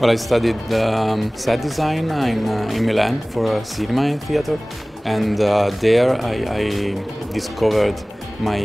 Well, I studied um, set design in, uh, in Milan for cinema and theater, and uh, there I, I, discovered my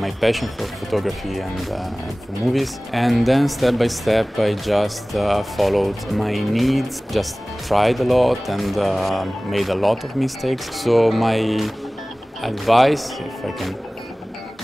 my passion for photography and, uh, and, for movies. And then step by step, I just uh, followed my needs, just tried a lot and uh, made a lot of mistakes. So my advice, if I can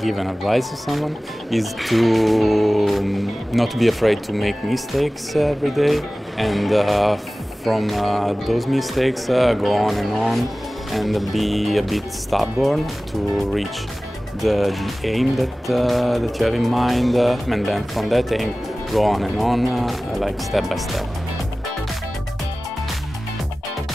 give an advice to someone is to um, not be afraid to make mistakes every day and uh, from uh, those mistakes uh, go on and on and be a bit stubborn to reach the, the aim that, uh, that you have in mind and then from that aim go on and on uh, like step by step.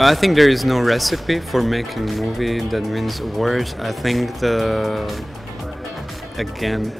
I think there is no recipe for making a movie that wins awards. I think the again,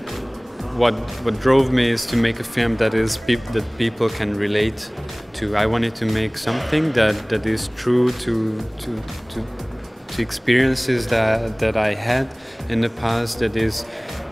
what what drove me is to make a film that is that people can relate to. I wanted to make something that, that is true to to to to experiences that that I had in the past. That is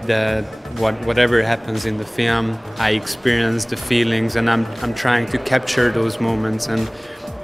that what whatever happens in the film, I experience the feelings, and I'm I'm trying to capture those moments and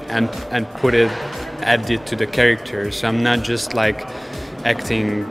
and and put it add it to the character. So I'm not just like acting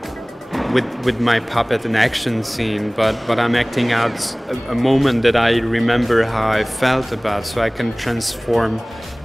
with with my puppet an action scene, but but I'm acting out a, a moment that I remember how I felt about, so I can transform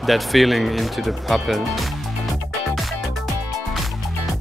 that feeling into the puppet.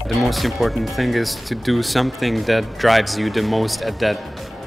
The most important thing is to do something that drives you the most at that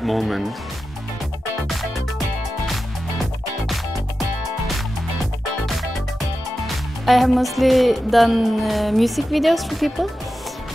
moment. I have mostly done uh, music videos for people,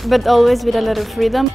but always with a lot of freedom.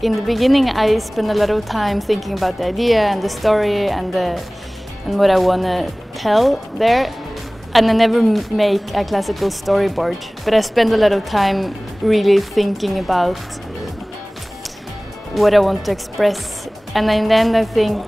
In the beginning, I spent a lot of time thinking about the idea and the story and, the, and what I want to tell there. And I never make a classical storyboard, but I spend a lot of time really thinking about what I want to express. And then I think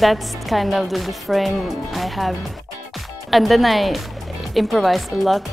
that's kind of the, the frame I have. And then I improvise a lot.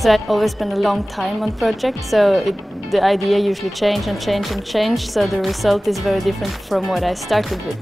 So I always spend a long time on projects, so it, the idea usually change and change and change, so the result is very different from what I started with,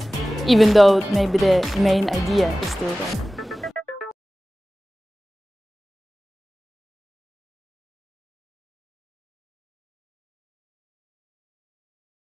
even though maybe the main idea is still there.